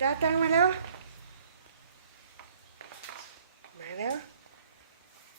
จ้าจังมาแล้ว มาแล้ว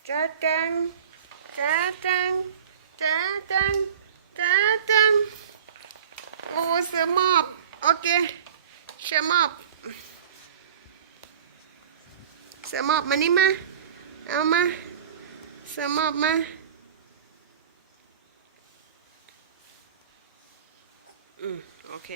จ้าจังจ้าจังจ้าจังจ้าจังโอ้เสือมอบโอเคเสือมอบเสือมอบมานี่มาเอามาเสือมอบมาอืมโอเค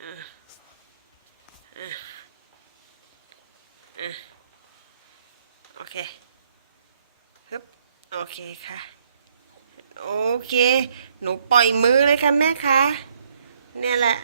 อ่า อ่าโอเคฮึบโอเคค่ะ โอเค หนูปล่อยมือเลยค่ะแม่คะเนี่ยแหละ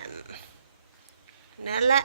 นั่นแหละ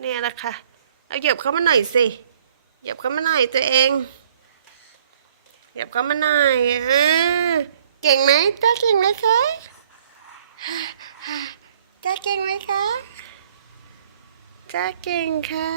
เนี่ยแหละค่ะเอาเหยียบเข้ามาหน่อยสิเหยียบเข้ามาหน่อยตัวเองเหยียบเข้ามาหน่อยเออเก่งไหมจ้าเก่งไหมคะจ้าเก่งไหมคะ จ้าเก่งค่ะ